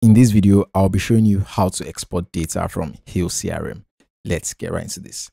In this video, I'll be showing you how to export data from Hail CRM. Let's get right into this.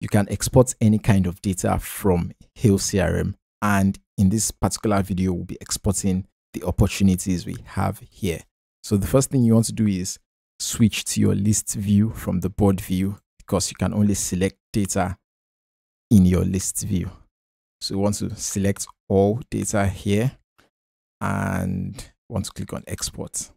You can export any kind of data from Hail CRM. And in this particular video, we'll be exporting the opportunities we have here. So the first thing you want to do is switch to your list view from the board view because you can only select data in your list view. So you want to select all data here and want to click on export.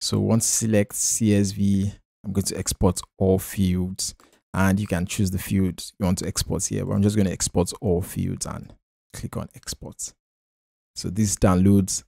So once select CSV, I'm going to export all fields and you can choose the field you want to export here, but I'm just going to export all fields and click on export. So this downloads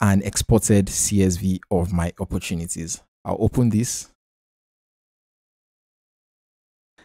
an exported CSV of my opportunities. I'll open this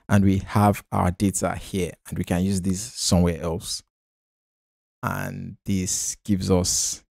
and we have our data here and we can use this somewhere else. And this gives us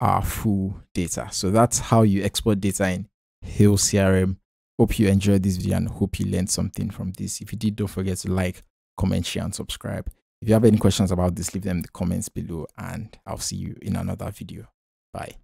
our full data. So that's how you export data in Hail CRM. Hope you enjoyed this video and hope you learned something from this. If you did, don't forget to like, comment, share, and subscribe. If you have any questions about this, leave them in the comments below and I'll see you in another video. Bye.